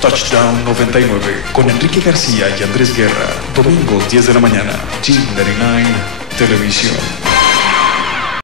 Touchdown 99 con Enrique García y Andrés Guerra. Domingo 10 de la mañana. G99 Televisión.